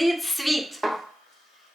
Привіт, світ!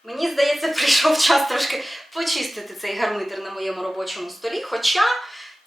Мені здається, прийшов час трошки почистити цей гармитер на моєму робочому столі. Хоча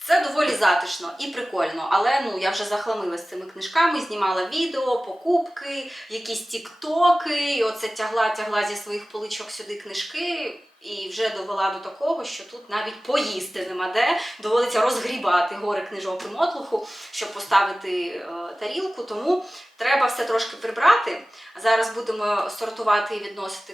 це доволі затишно і прикольно. Але ну я вже захламилася цими книжками, знімала відео, покупки, якісь тіктоки. І оце тягла, тягла зі своїх поличок сюди книжки. І вже довела до такого, що тут навіть поїсти нема де. Доводиться розгрібати гори книжок і мотлуху, щоб поставити е, тарілку. Тому треба все трошки прибрати. Зараз будемо сортувати і відносити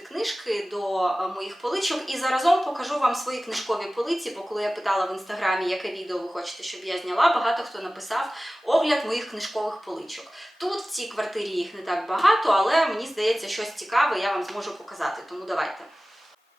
книжки до е, моїх поличок. І заразом покажу вам свої книжкові полиці, бо коли я питала в інстаграмі, яке відео ви хочете, щоб я зняла, багато хто написав огляд моїх книжкових поличок. Тут в цій квартирі їх не так багато, але мені здається, щось цікаве я вам зможу показати. Тому давайте.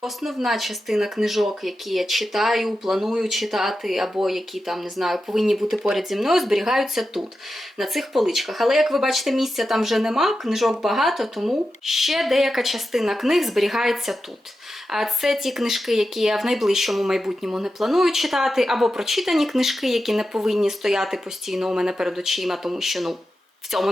Основна частина книжок, які я читаю, планую читати, або які там не знаю, повинні бути поряд зі мною, зберігаються тут, на цих поличках. Але як ви бачите, місця там вже нема, книжок багато, тому ще деяка частина книг зберігається тут. А це ті книжки, які я в найближчому майбутньому не планую читати, або прочитані книжки, які не повинні стояти постійно у мене перед очима, тому що ну. В цьому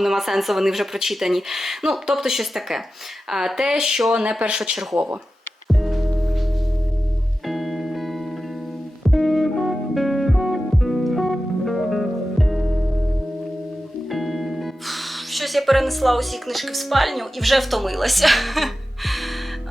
нема сенсу, вони вже прочитані. Ну, тобто щось таке. Те, що не першочергово. Перенесла усі книжки в спальню і вже втомилася.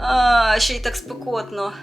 А, ще й так спекотно.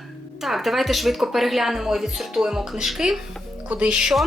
Так, давайте швидко переглянемо і відсортуємо книжки. Куди що.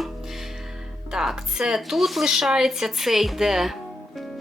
Так, це тут лишається, це йде,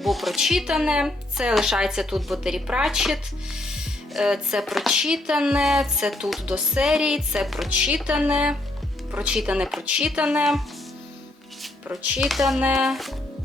бо прочитане. Це лишається тут, бо Террі Пратчет. Е, Це прочитане, це тут до серії, це прочитане, прочитане, прочитане, прочитане,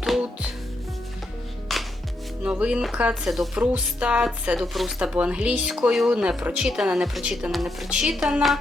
тут новинка, це до Пруста, це до Пруста, бо англійською, не прочитана, не прочитана, не прочитана.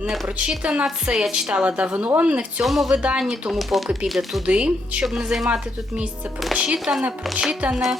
Не прочитана. Це я читала давно, не в цьому виданні, тому поки піде туди, щоб не займати тут місце. Прочитане, прочитане,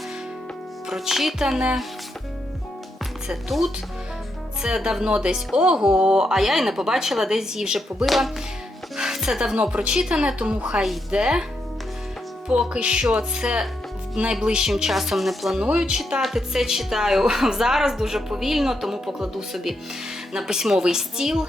прочитане. Це тут. Це давно десь ого, а я й не побачила, десь її вже побила. Це давно прочитане, тому хай йде. Поки що це найближчим часом не планую читати. Це читаю зараз дуже повільно, тому покладу собі на письмовий стіл.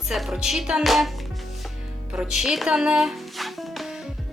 Це прочитане, прочитане,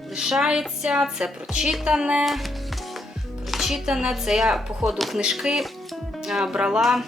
лишається, це прочитане, прочитане. Це я, по ходу книжки е, брала,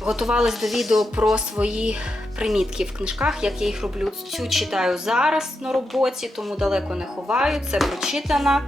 готувалась до відео про свої примітки в книжках, як я їх роблю. Цю читаю зараз на роботі, тому далеко не ховаю. Це прочитана.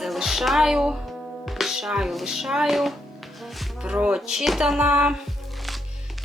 Це лишаю, лишаю, лишаю. Прочитана.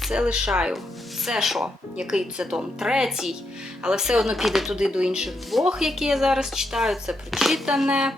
Це лишаю. Це що? Який це том? Третій. Але все одно піде туди до інших двох, які я зараз читаю. Це прочитане.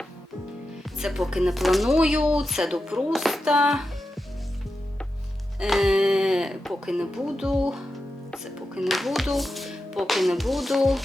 Це поки не планую. Це до Пруста. Е, поки не буду. Це поки не буду. Поки не буду.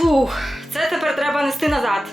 Фух, це нести назад.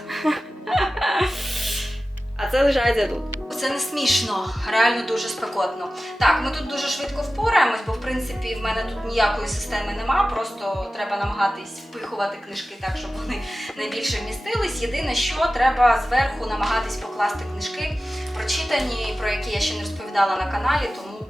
А це лишається тут. Це не смішно, реально дуже спекотно. Так, ми тут дуже швидко впораємось, бо в принципі в мене тут ніякої системи нема. Просто треба намагатись впихувати книжки так, щоб вони найбільше вмістились. Єдине, що треба зверху намагатись покласти книжки, прочитані, про які я ще не розповідала на каналі, тому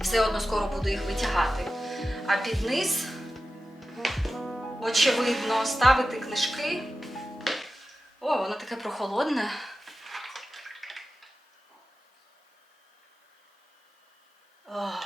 все одно скоро буду їх витягати. А під низ, очевидно, ставити книжки. О, воно таке прохолодне. Ох.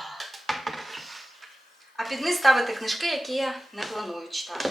А під низ ставити книжки, які я не планую читати.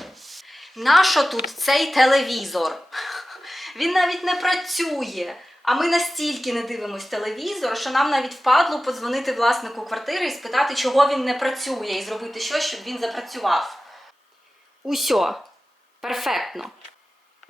Нащо тут цей телевізор? Він навіть не працює. А ми настільки не дивимось телевізор, що нам навіть впадло подзвонити власнику квартири і спитати, чого він не працює, і зробити щось, щоб він запрацював. Усьо. Перфектно.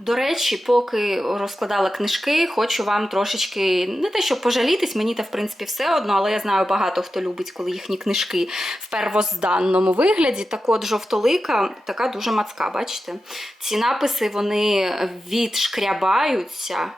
До речі, поки розкладала книжки, хочу вам трошечки не те, щоб пожалітись, мені та в принципі все одно, але я знаю багато хто любить, коли їхні книжки в первозданному вигляді. Так от жовтолика така дуже мацка, бачите? Ці написи вони відшкрябаються,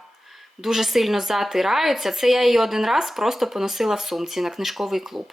дуже сильно затираються. Це я її один раз просто поносила в сумці на книжковий клуб.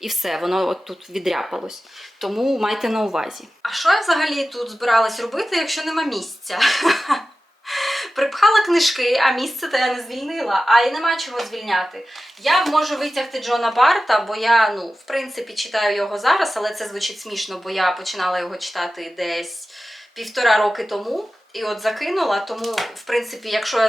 І все, воно от тут відряпалось. Тому майте на увазі. А що я взагалі тут збиралась робити, якщо нема місця? Припхала книжки, а місце то я не звільнила, а й нема чого звільняти. Я можу витягти Джона Барта, бо я, ну, в принципі, читаю його зараз, але це звучить смішно, бо я починала його читати десь півтора роки тому. І от закинула, тому, в принципі, якщо я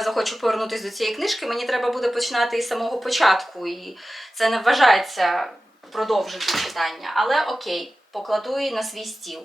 захочу повернутися до цієї книжки, мені треба буде починати із самого початку. І це не вважається продовжити читання. Але окей, покладу її на свій стіл.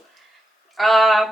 А,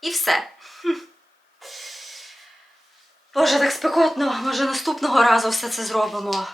і все. Боже, так спекотно. Може, наступного разу все це зробимо.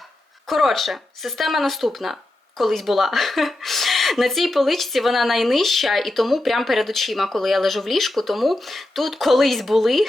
Коротше, система наступна. Колись була. На цій поличці вона найнижча, і тому прямо перед очима, коли я лежу в ліжку, тому тут колись були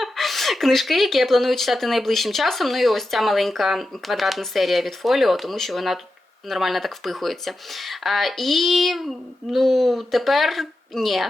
книжки, які я планую читати найближчим часом. Ну і ось ця маленька квадратна серія від фоліо, тому що вона тут нормально так впихується. А, і ну, тепер ні.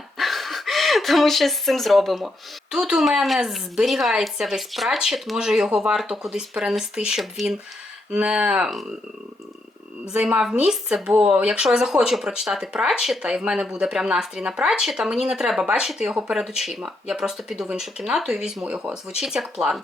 Тому що з цим зробимо. Тут у мене зберігається весь прачет, може його варто кудись перенести, щоб він не займав місце, бо якщо я захочу прочитати прачета, і в мене буде прям настрій на прачета, мені не треба бачити його перед очима. Я просто піду в іншу кімнату і візьму його. Звучить як план.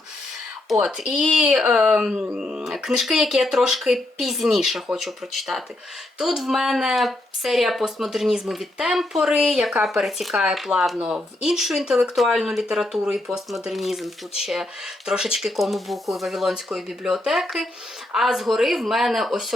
От, і ем, книжки, які я трошки пізніше хочу прочитати. Тут в мене серія постмодернізму від темпори, яка перетікає плавно в іншу інтелектуальну літературу і постмодернізм. Тут ще трошечки комубуку Вавилонської бібліотеки. А згори в мене ось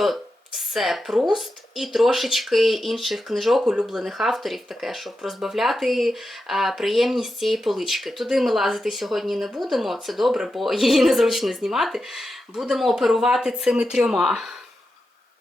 все пруст і трошечки інших книжок, улюблених авторів, таке, щоб розбавляти е, приємність цієї полички. Туди ми лазити сьогодні не будемо, це добре, бо її незручно знімати. Будемо оперувати цими трьома.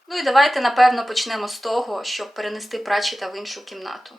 Ну і давайте, напевно, почнемо з того, щоб перенести прачета в іншу кімнату.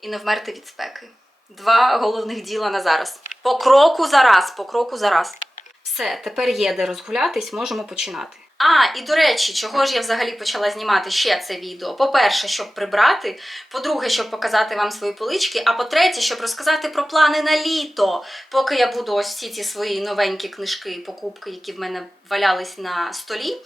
І не вмерти від спеки. Два головних діла на зараз. По кроку за раз, по кроку за раз. Все, тепер є де розгулятись, можемо починати. А, і до речі, чого ж я взагалі почала знімати ще це відео? По-перше, щоб прибрати, по-друге, щоб показати вам свої полички, а по-третє, щоб розказати про плани на літо. Поки я буду ось всі ці свої новенькі книжки, покупки, які в мене валялись на столі,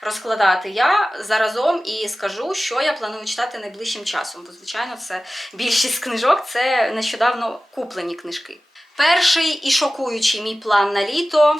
розкладати, я заразом і скажу, що я планую читати найближчим часом. Бо, звичайно, це більшість книжок це нещодавно куплені книжки. Перший і шокуючий мій план на літо.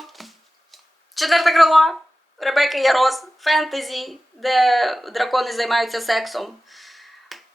Четверте крило Ребекки Ярос, фентезі, де дракони займаються сексом.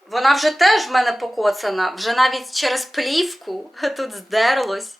Вона вже теж в мене покоцана, вже навіть через плівку тут здерлось.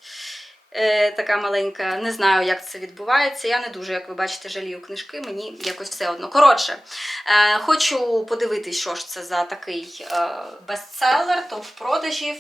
Е, така маленька, не знаю, як це відбувається. Я не дуже, як ви бачите, жалію книжки, мені якось все одно. Коротше, е, хочу подивитись, що ж це за такий е, бестселер, топ продажів.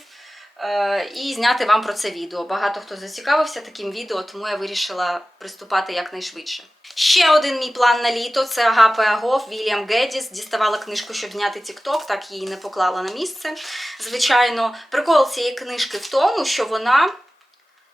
Е, і зняти вам про це відео. Багато хто зацікавився таким відео, тому я вирішила приступати якнайшвидше. Ще один мій план на літо це Агапе Агов, Вільям Гедіс. Діставала книжку, щоб зняти TikTok, так її не поклала на місце. Звичайно, прикол цієї книжки в тому, що вона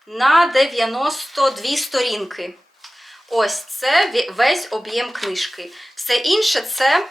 на 92 сторінки. Ось це весь об'єм книжки. Все інше це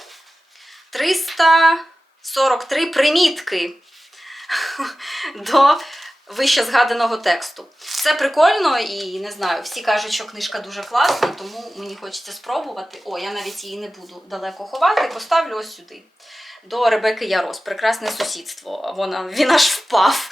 343 примітки до вище згаданого тексту. Це прикольно і не знаю, всі кажуть, що книжка дуже класна, тому мені хочеться спробувати. О, я навіть її не буду далеко ховати, поставлю ось сюди. До Ребекки Ярос, прекрасне сусідство. Вона, він аж впав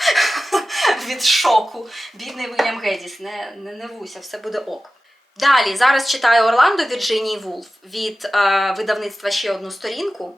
від шоку. Бідний Вільям Гедіс, не, не, не вуся, все буде ок. Далі, зараз читаю Орландо Вірджинії Вулф від е, видавництва ще одну сторінку.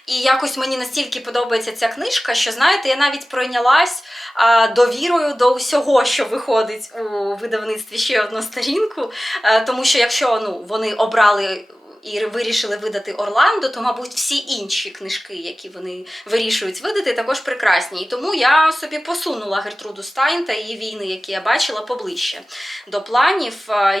І якось мені настільки подобається ця книжка, що знаєте, я навіть пройнялась е, довірою до всього, що виходить у видавництві ще одну сторінку. Е, тому що якщо ну, вони обрали і вирішили видати Орландо, то, мабуть, всі інші книжки, які вони вирішують видати, також прекрасні. І тому я собі посунула Гертруду Стайн та її війни, які я бачила поближче до планів. Е,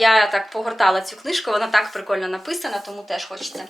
Я так погортала цю книжку, вона так прикольно написана, тому теж хочеться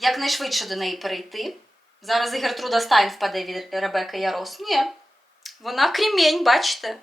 якнайшвидше до неї перейти. Зараз і Гертруда Стайн впаде від Ребекки Ярос. Ні, вона крімень, бачите?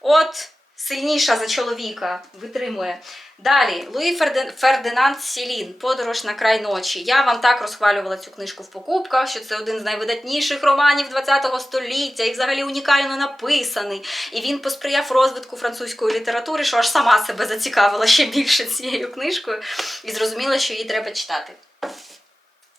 От сильніша за чоловіка витримує. Далі, Луї Фердинанд Сілін, Подорож на край ночі. Я вам так розхвалювала цю книжку в покупках, що це один з найвидатніших романів ХХ століття і взагалі унікально написаний. І він посприяв розвитку французької літератури, що аж сама себе зацікавила ще більше цією книжкою і зрозуміла, що її треба читати.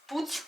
Пуц.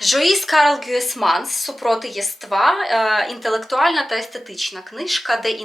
Жоїс Карл Гюесманс Супроти єства. Е, Інтелектуальна та естетична книжка, де е,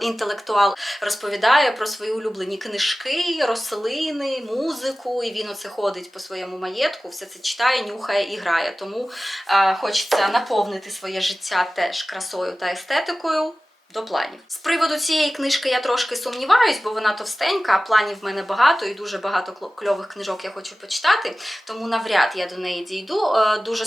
інтелектуал розповідає про свої улюблені книжки, рослини, музику, і він оце ходить по своєму маєтку, все це читає, нюхає і грає. Тому е, хочеться наповнити своє життя теж красою та естетикою. До планів. З приводу цієї книжки я трошки сумніваюсь, бо вона товстенька, а планів в мене багато і дуже багато кльових книжок я хочу почитати. Тому навряд я до неї дійду е, дуже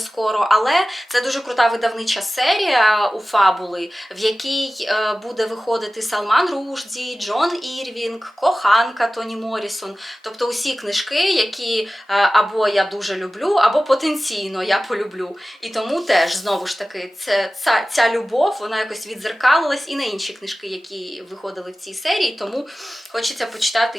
скоро. Але це дуже крута видавнича серія у фабули, в якій е, буде виходити Салман Ружді, Джон Ірвінг, коханка Тоні Морісон. Тобто усі книжки, які е, або я дуже люблю, або потенційно я полюблю. І тому теж знову ж таки це ця, ця любов, вона якось відзеркалилась і на інші книжки, які виходили в цій серії. Тому хочеться почитати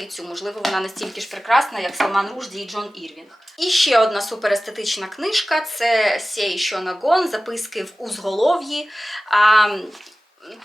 і цю. Можливо, вона настільки ж прекрасна, як Салман Ружді і Джон Ірвінг. І ще одна суперестетична книжка це Сєй що нагон, записки в узголов'ї.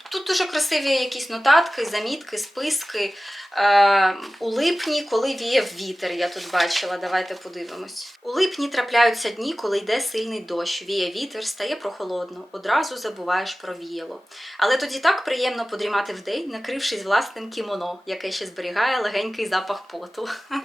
Тут дуже красиві якісь нотатки, замітки, списки. Е, у липні, коли віяв вітер, я тут бачила. Давайте подивимось. У липні трапляються дні, коли йде сильний дощ, віє вітер, стає прохолодно, одразу забуваєш про віяло. Але тоді так приємно подрімати вдень, накрившись власним кімоно, яке ще зберігає легенький запах поту.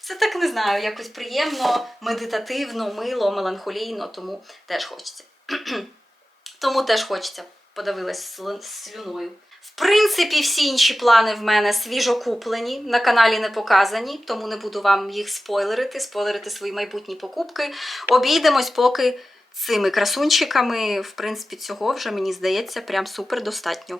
Це так не знаю, якось приємно, медитативно, мило, меланхолійно, тому теж хочеться. Тому теж хочеться. Подивилась слю- слюною. В принципі, всі інші плани в мене свіжо куплені, на каналі не показані, тому не буду вам їх спойлерити, спойлерити свої майбутні покупки. Обійдемось поки цими красунчиками. В принципі, цього вже мені здається прям супер достатньо.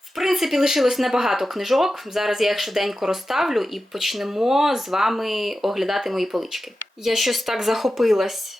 В принципі, лишилось небагато книжок. Зараз я їх швиденько розставлю і почнемо з вами оглядати мої полички. Я щось так захопилась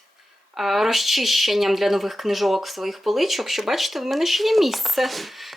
розчищенням для нових книжок своїх поличок, що бачите, в мене ще є місце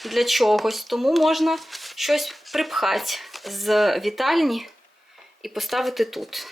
для чогось, тому можна щось припхати з вітальні і поставити тут.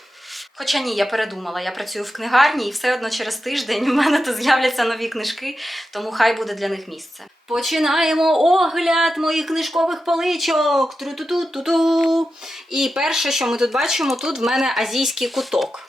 Хоча ні, я передумала, я працюю в книгарні і все одно через тиждень у мене тут з'являться нові книжки, тому хай буде для них місце. Починаємо огляд моїх книжкових поличок. Тру-ту-ту-ту-ту. І перше, що ми тут бачимо, тут в мене азійський куток.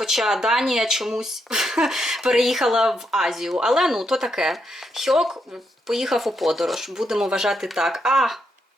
Хоча Данія чомусь переїхала в Азію. Але ну, то таке. Хьок поїхав у подорож. Будемо вважати так. А,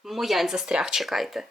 моянь застряг, чекайте.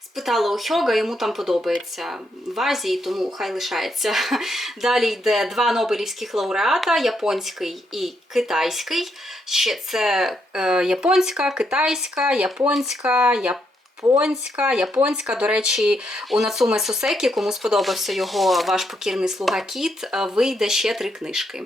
Спитала у Хьога, йому там подобається в Азії, тому хай лишається. Далі йде два Нобелівських лауреата: японський і китайський. Ще це е, японська, китайська, японська, японська, японська. Японська, До речі, у Нацуме Сосекі, кому сподобався його ваш покірний слуга Кіт, е, вийде ще три книжки.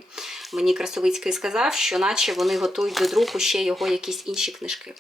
Мені Красовицький сказав, що наче вони готують до друку ще його якісь інші книжки.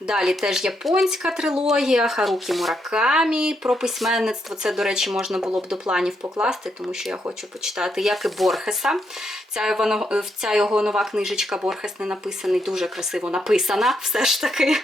Далі теж японська трилогія, Харукі Муракамі про письменництво. Це, до речі, можна було б до планів покласти, тому що я хочу почитати, як і Борхеса. Ця його, його нова книжечка Борхес не написаний, дуже красиво написана, все ж таки.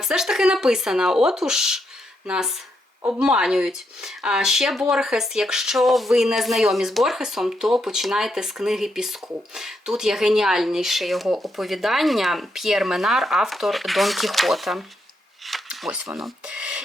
Все ж таки написана. От уж нас обманюють. А ще Борхес, якщо ви не знайомі з Борхесом, то починайте з книги Піску. Тут є геніальніше його оповідання П'єр Менар, автор Дон Кіхота. Ось воно.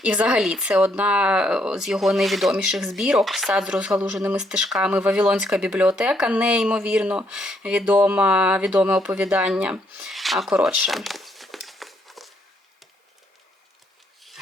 І взагалі це одна е, з його найвідоміших збірок сад з розгалуженими стежками. Вавилонська бібліотека, неймовірно відома, відоме оповідання. Коротше.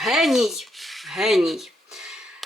Геній! Геній!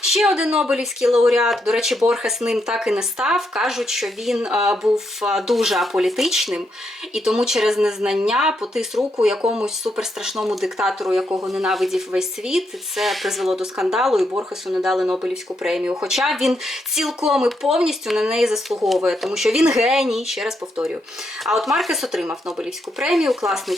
Ще один Нобелівський лауреат, до речі, Борхес ним так і не став. Кажуть, що він е, був е, дуже аполітичним і тому через незнання потис руку якомусь суперстрашному диктатору, якого ненавидів весь світ. Це призвело до скандалу, і Борхесу не дали Нобелівську премію. Хоча він цілком і повністю на неї заслуговує, тому що він геній, ще раз повторюю. А от Маркес отримав Нобелівську премію, класний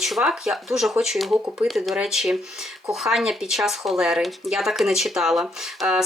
чувак. Я дуже хочу його купити. До речі, кохання під час холери. Я так і не читала.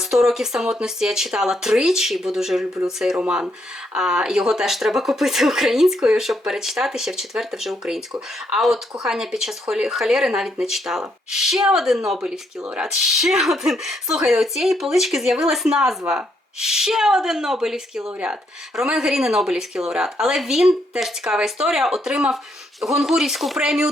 Е, «100 років самотності я читала тричі, бо дуже люблю цей роман. А його теж треба купити українською, щоб перечитати ще в четверте вже українською. А от кохання під час холери навіть не читала. Ще один Нобелівський лауреат, ще один. Слухайте, у цієї полички з'явилась назва. Ще один Нобелівський лауреат. Ромен Гарі не Нобелівський лауреат. Але він, теж цікава історія, отримав Гонгурівську премію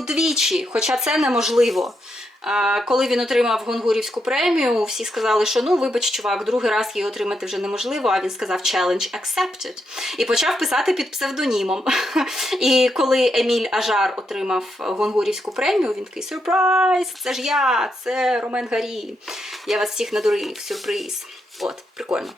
двічі, хоча це неможливо. А, Коли він отримав Гонгурівську премію, всі сказали, що ну вибач, чувак, другий раз її отримати вже неможливо. А він сказав challenge accepted. І почав писати під псевдонімом. І коли Еміль Ажар отримав Гонгурівську премію, він такий сюрприз! Це ж я, це Ромен Гарі. Я вас всіх надурив, сюрприз. От, прикольно.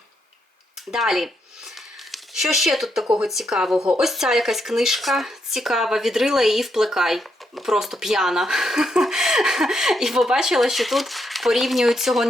Далі. Що ще тут такого цікавого? Ось ця якась книжка цікава, відрила її в плекай. Просто п'яна. І побачила, що тут порівнюють цього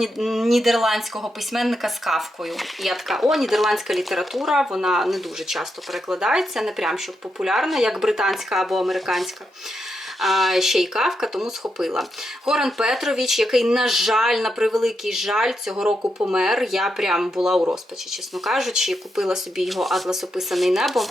нідерландського письменника з кавкою. І я така, о, нідерландська література, вона не дуже часто перекладається, не прям щоб популярна, як британська або американська. Ще й кавка, тому схопила. Горан Петрович, який, на жаль, на превеликий жаль, цього року помер. Я прям була у розпачі, чесно кажучи, купила собі його атлас описаний небом,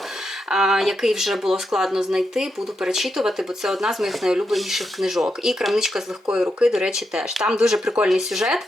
який вже було складно знайти. Буду перечитувати, бо це одна з моїх найулюбленіших книжок. І крамничка з легкої руки, до речі, теж. Там дуже прикольний сюжет.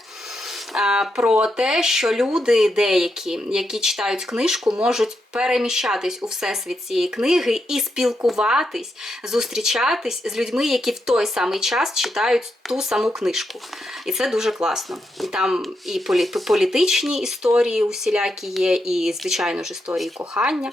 Про те, що люди деякі, які читають книжку, можуть переміщатись у всесвіт цієї книги і спілкуватись, зустрічатись з людьми, які в той самий час читають ту саму книжку. І це дуже класно. І там і полі- політичні історії усілякі є, і, звичайно ж, історії кохання.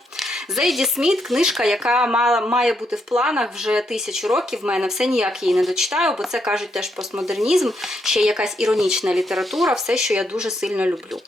Зейді Сміт книжка, яка мала, має бути в планах вже тисячу років. В мене все ніяк її не дочитаю, бо це кажуть теж постмодернізм, ще якась іронічна література, все, що я дуже сильно люблю.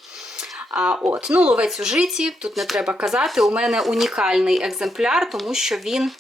От, ну, ловець у житті, тут не треба казати. У мене унікальний екземпляр, тому що він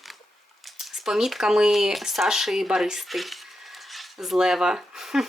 з помітками Саші Баристи з Лева.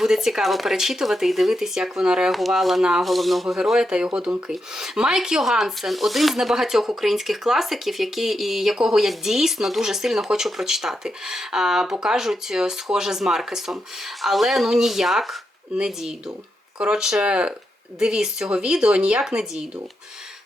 Буде цікаво перечитувати і дивитись, як вона реагувала на головного героя та його думки. Майк Йогансен один з небагатьох українських класиків, які, і якого я дійсно дуже сильно хочу прочитати. А, бо кажуть, е, схоже з Маркесом. Але ну ніяк не дійду. Коротше, девіз цього відео ніяк не дійду.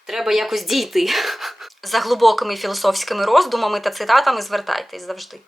Треба якось дійти. За глибокими філософськими роздумами та цитатами звертайтесь завжди.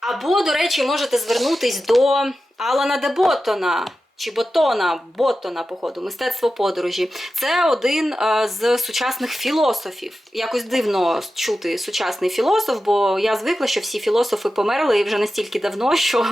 Або, до речі, можете звернутись до Алана де Боттона. Чи Ботона, Боттона, походу, мистецтво подорожі. Це один е, з сучасних філософів. Якось дивно чути сучасний філософ, бо я звикла, що всі філософи померли вже настільки давно, що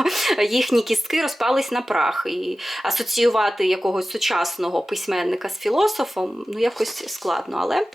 їхні кістки розпались на прах. І асоціювати якогось сучасного письменника з філософом ну якось складно. Але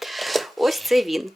ось це він.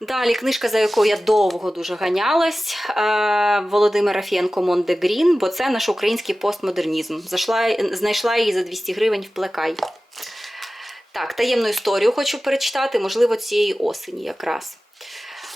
Далі книжка, за якою я довго дуже ганялась, е, Володимира Фєнко Монде Грін, бо це наш український постмодернізм. Зайшла, знайшла її за 200 гривень в плекай. Так, таємну історію хочу перечитати, можливо, цієї осені якраз.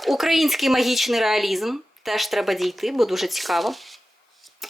Український магічний реалізм теж треба дійти, бо дуже цікаво.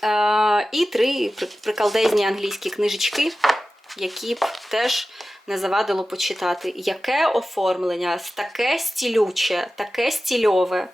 Е, і три при- приколдезні англійські книжечки, які б теж не завадило почитати. Яке оформлення, таке стілюче, таке стільове.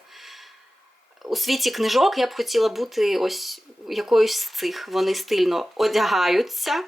У світі книжок я б хотіла бути ось якоюсь з цих. Вони стильно одягаються,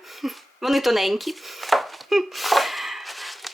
вони тоненькі.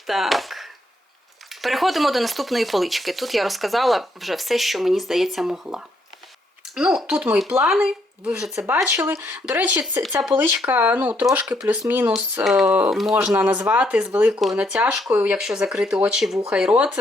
Так. Переходимо до наступної полички. Тут я розказала вже все, що мені здається, могла. Ну, тут мої плани, ви вже це бачили. До речі, ця поличка ну, трошки плюс-мінус е, можна назвати з великою натяжкою, якщо закрити очі, вуха і рот,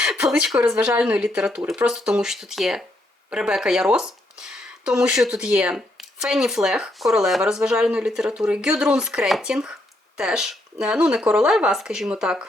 поличкою розважальної літератури. Просто тому, що тут є Ребека Ярос, тому що тут є Фенні Флег, королева розважальної літератури, Гюдрун Скреттінг, теж, е, ну не королева, скажімо так.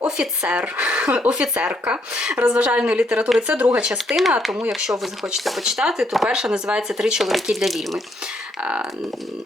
Офіцер, офіцерка розважальної літератури. Це друга частина, тому якщо ви захочете почитати, то перша називається Три чоловіки для вільми.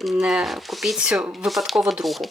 Не купіть випадково другу.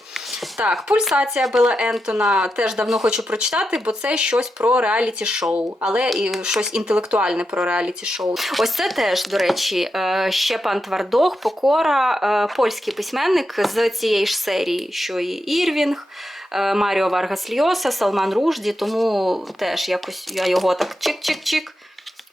Так, пульсація Бела Ентона теж давно хочу прочитати, бо це щось про реаліті-шоу, але і щось інтелектуальне про реаліті-шоу. Ось це теж, до речі, е, Щепан Твардох, Покора, е, польський письменник з цієї ж серії, що і Ірвінг. Е, Маріо Варгас Льоса, Салман Ружді, тому теж якось я його так чик-чик-чик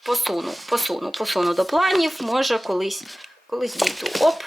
посуну, посуну, посуну до планів, може колись, колись дійду. Оп,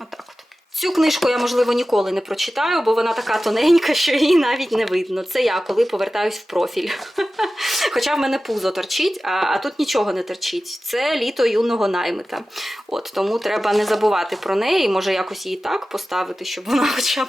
отак от. Цю книжку я, можливо, ніколи не прочитаю, бо вона така тоненька, що її навіть не видно. Це я, коли повертаюсь в профіль. Хоча в мене пузо торчить, а, а тут нічого не торчить. Це літо юного наймита. От, тому треба не забувати про неї, може якось її так поставити, щоб вона хоча б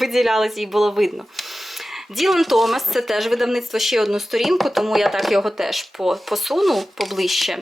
виділялася і було видно. Ділан Томас це теж видавництво ще одну сторінку, тому я так його теж посуну поближче.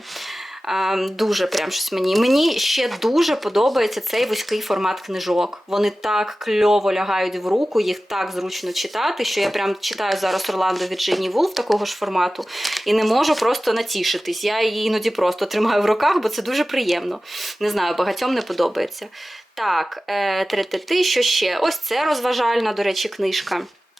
А, дуже прям щось мені. Мені ще дуже подобається цей вузький формат книжок. Вони так кльово лягають в руку, їх так зручно читати, що я прям читаю зараз Орландо Вірджині Вулф такого ж формату і не можу просто натішитись. Я її іноді просто тримаю в руках, бо це дуже приємно. Не знаю, багатьом не подобається. Так, е, третети, що ще? Ось це розважальна, до речі, книжка.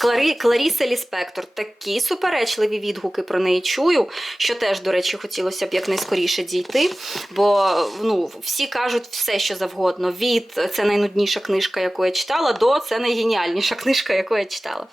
Кларі, Кларіса Ліспектор. Такі суперечливі відгуки про неї чую, що теж, до речі, хотілося б якнайскоріше дійти. Бо ну, всі кажуть все, що завгодно. Від це найнудніша книжка, яку я читала, до це найгеніальніша книжка, яку я читала.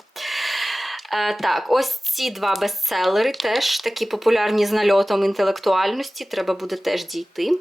Е, так, ось ці два бестселери теж такі популярні з нальотом інтелектуальності. Треба буде теж дійти.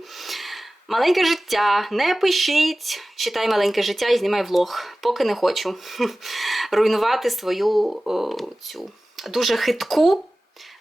Маленьке життя, не пишіть. Читай маленьке життя і знімай влог. Поки не хочу руйнувати свою о, цю дуже хитку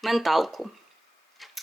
менталку.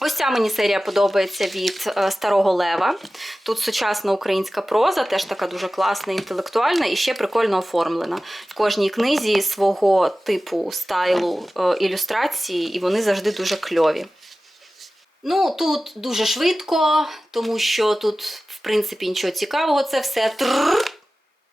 Ось ця мені серія подобається від е, Старого Лева. Тут сучасна українська проза, теж така дуже класна, інтелектуальна і ще прикольно оформлена. В кожній книзі свого типу стайлу е, ілюстрації, і вони завжди дуже кльові. Ну, тут дуже швидко, тому що тут, в принципі, нічого цікавого. Це все трррр.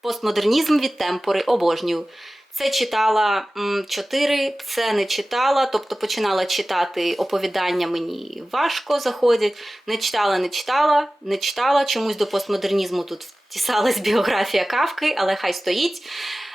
постмодернізм від темпори, обожнюю. Це читала 4, це не читала, тобто починала читати оповідання мені важко заходять. Не читала, не читала, не читала. Чомусь до постмодернізму тут втісалась біографія кавки, але хай стоїть.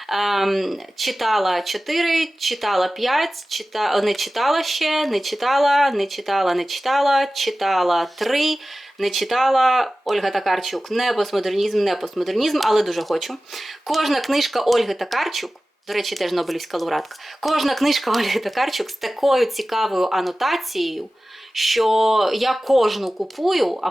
Ем, читала 4, читала 5, чита... не читала ще, не читала, не читала, не читала, читала 3, не читала. Ольга Такарчук, не постмодернізм, не постмодернізм, але дуже хочу. Кожна книжка Ольги Такарчук, до речі, теж Нобелівська лауреатка, кожна книжка Ольги Такарчук з такою цікавою анотацією. Що я кожну купую, а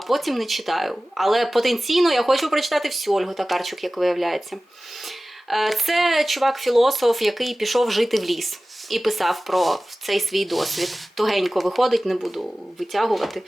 потім не читаю. Але потенційно я хочу прочитати всю Ольгу Такарчук, як виявляється. Е, Це чувак-філософ, який пішов жити в ліс і писав про цей свій досвід. Тугенько виходить, не буду витягувати.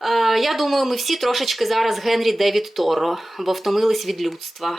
Е, Я думаю, ми всі трошечки зараз Генрі Девід Торо, бо втомились від людства.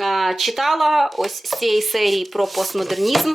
Е, Читала ось з цієї серії про постмодернізм.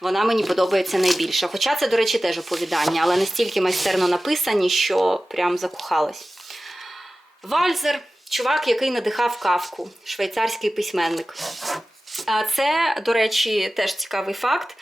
Вона мені подобається найбільше. Хоча це, до речі, теж оповідання, але настільки майстерно написані, що прям закохалась. Вальзер чувак, який надихав кавку, швейцарський письменник. Це, до речі, теж цікавий факт.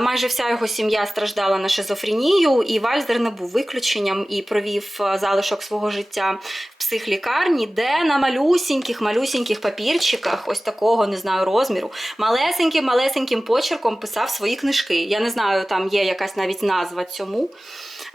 Майже вся його сім'я страждала на шизофренію, і Вальздер не був виключенням і провів залишок свого життя в психлікарні, де на малюсіньких, малюсіньких папірчиках, ось такого, не знаю, розміру, малесеньким, малесеньким почерком писав свої книжки. Я не знаю, там є якась навіть назва цьому.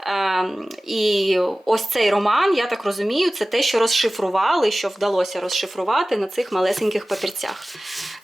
Ем, І ось цей роман, я так розумію, це те, що розшифрували, що вдалося розшифрувати на цих малесеньких папірцях.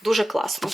Дуже класно.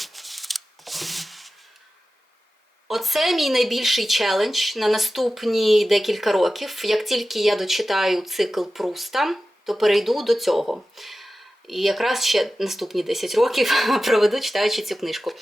Оце мій найбільший челендж на наступні декілька років. Як тільки я дочитаю цикл Пруста, то перейду до цього. І якраз ще наступні 10 років проведу читаючи цю книжку.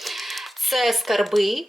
Це скарби.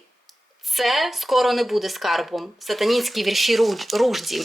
Це скоро не буде скарбом. Сатанінські вірші Ружді.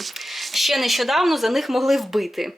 Ще нещодавно за них могли вбити.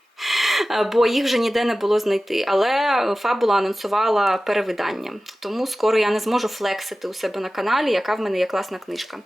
Бо їх вже ніде не було знайти. Але фабула анонсувала перевидання. Тому скоро я не зможу флексити у себе на каналі, яка в мене є класна книжка.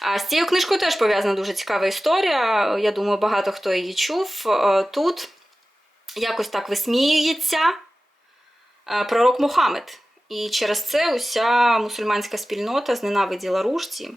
А з цією книжкою теж пов'язана дуже цікава історія. Я думаю, багато хто її чув. Е, Тут якось так висміюється е, пророк Мухаммед. І через це уся мусульманська спільнота зненавиділа ружці.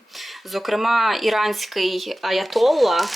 Зокрема, іранський аятолла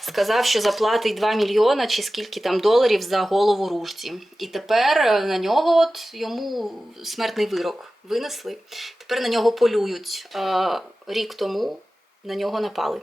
сказав, що заплатить 2 мільйона чи скільки там доларів за голову ружці. І тепер на нього от йому смертний вирок винесли. Тепер на нього полюють. Е, Рік тому на нього напали.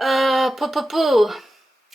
Е, Пу-пу-пу.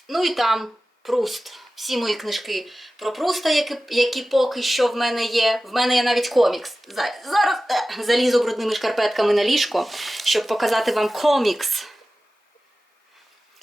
Ну і там Пруст. Всі мої книжки про Пруста, які, які поки що в мене є. В мене є навіть комікс. Зараз е, залізу брудними шкарпетками на ліжко, щоб показати вам комікс.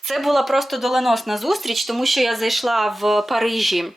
Це була просто доленосна зустріч, тому що я зайшла в Парижі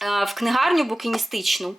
в книгарню букіністичну.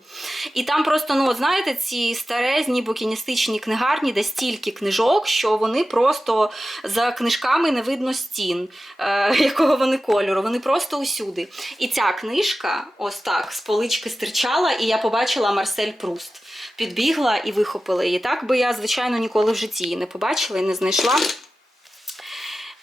І там просто, ну, знаєте, ці старезні букіністичні книгарні, де стільки книжок, що вони просто за книжками не видно стін, е, якого вони кольору. Вони просто усюди. І ця книжка, ось так, з полички стирчала, і я побачила Марсель Пруст. Підбігла і вихопила її. Так би я, звичайно, ніколи в житті її не побачила і не знайшла.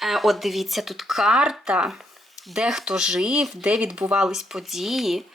Е, От дивіться, тут карта, де хто жив, де відбувались події.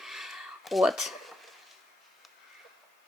От.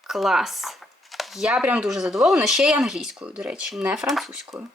Клас. Я прям дуже задоволена. Ще й англійською, до речі, не французькою.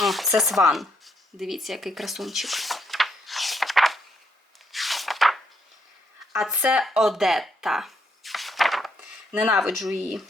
О, це сван. Дивіться, який красунчик. А це Одетта. Ненавиджу її.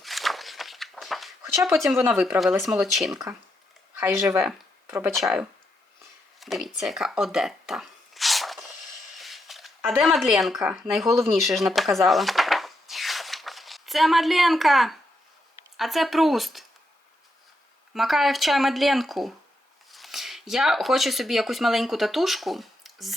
Хоча потім вона виправилась, молодчинка. Хай живе, пробачаю. Дивіться, яка Одетта. А де Мадленка? Найголовніше ж не показала. Це Мадленка. А це Пруст. Макає в чай Мадленку. Я хочу собі якусь маленьку татушку з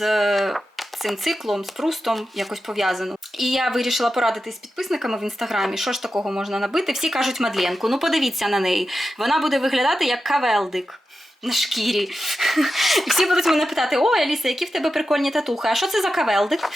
цим циклом, з прустом, якось пов'язану. І я вирішила порадитись з підписниками в інстаграмі, що ж такого можна набити. Всі кажуть Мадленку. Ну, подивіться на неї. Вона буде виглядати як кавелдик на шкірі. І всі будуть мене питати: ой, Аліса, які в тебе прикольні татухи, а що це за кавелдик?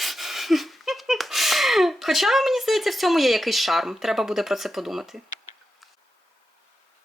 Хоча, мені здається, в цьому є якийсь шарм. Треба буде про це подумати.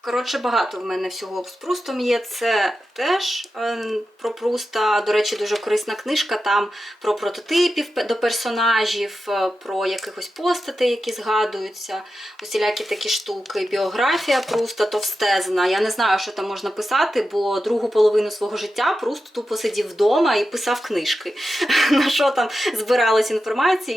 Коротше, багато в мене всього з прустом є. Це теж е, про пруста. До речі, дуже корисна книжка. Там про прототипів до персонажів, е, про якихось постатей, які згадуються, усілякі такі штуки. Біографія пруста товстезна. Я не знаю, що там можна писати, бо другу половину свого життя Пруст тупо сидів вдома і писав книжки. На що там збиралась інформація,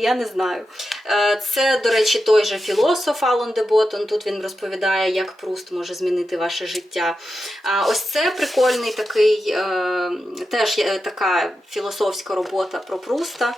я не знаю. Е, Це, до речі, той же філософ Алон де Боттон. Тут він розповідає, як Пруст може змінити ваше життя. А ось це прикольний такий, е, теж така філософська робота про Пруста.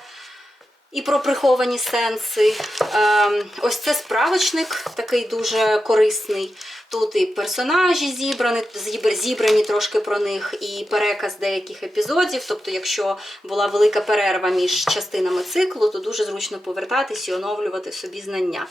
І про приховані сенси. Е, ось це справочник, такий дуже корисний. Тут і персонажі зібрані, зібрані трошки про них, і переказ деяких епізодів. Тобто, якщо була велика перерва між частинами циклу, то дуже зручно повертатись і оновлювати собі знання.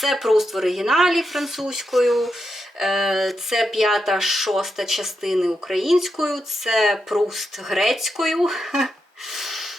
Це Пруст в оригіналі французькою. Е, Це п'ята, шоста частини українською, це Пруст грецькою.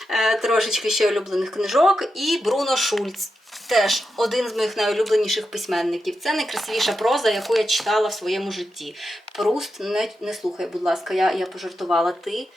Е, Трошечки ще улюблених книжок. І Бруно Шульц. Теж один з моїх найулюбленіших письменників. Це найкрасивіша проза, яку я читала в своєму житті. Пруст, не, не слухай, будь ласка, я, я пожартувала. Ти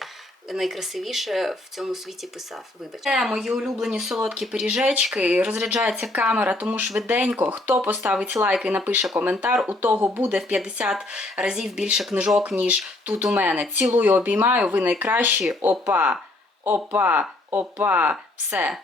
найкрасивіше в цьому світі писав. Вибач. Це мої улюблені солодкі пиріжечки. Розряджається камера, тому швиденько. Хто поставить лайк і напише коментар, у того буде в 50 разів більше книжок, ніж тут у мене. Цілую, обіймаю, ви найкращі. Опа, опа, опа. Все.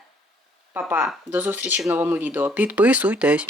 Па-па. До зустрічі в новому відео. Підписуйтесь.